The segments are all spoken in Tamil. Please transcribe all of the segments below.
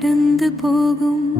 கடந்து போகும்.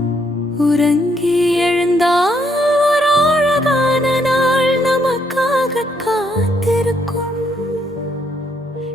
உறங்கி எழுந்தால் ஒரு அழகான நாள் நமக்காக காத்திருக்கும்.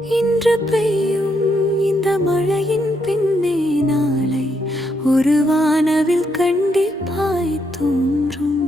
இன்று பெய்யும் இந்த மழையின் பின்னே நாளை ஒரு வானவில் கண்டிப்பாய் தோன்றும்.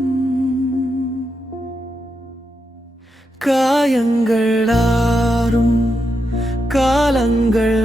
காயங்கள் ஆறும் காலங்கள்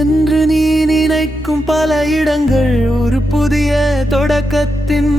என்று நீ நினைக்கும் பல இடங்கள் ஒரு புதிய தொடக்கத்தின்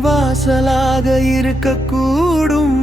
வாசலாக இருக்கக்கூடும்.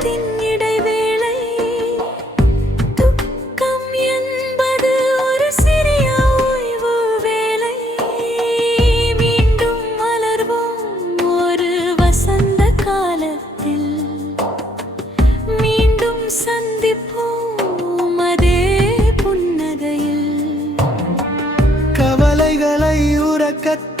that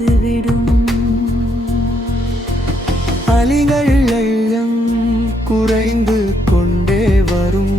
பார்த்துவிடும் அலிகள் அழியம் குறைந்து கொண்டே வரும்.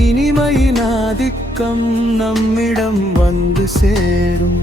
இனிமையின் ஆதிக்கம் நம்மிடம் வந்து சேரும்.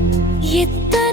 எத்தனை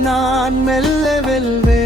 நான் மெல்ல வெல்வே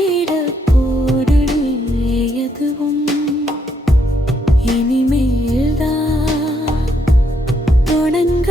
கிட போடுவே எதுவும் இனிமேல்தான் தொடங்க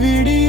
விடிய